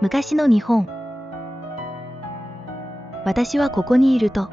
昔の日本。私はここにいると。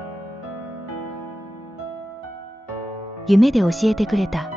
夢で教えてくれた。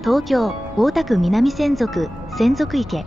東京大田区南千族千族池。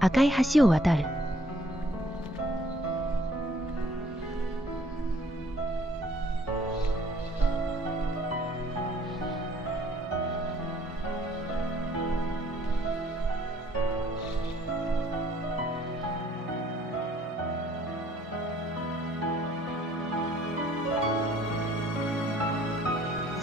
赤い橋を渡る。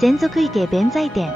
千族池弁財天。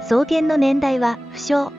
創建の年代は不詳。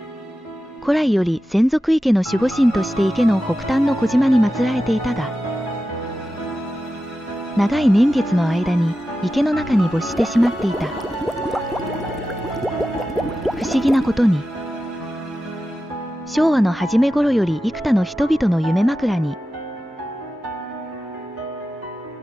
古来より千族池の守護神として池の北端の小島に祀られていたが長い年月の間に池の中に没してしまっていた。不思議なことに昭和の初め頃より幾多の人々の夢枕に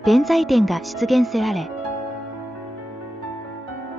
弁財天が出現せられ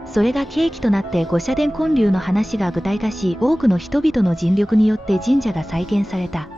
それが契機となって五社殿建立の話が具体化し多くの人々の尽力によって神社が再建された。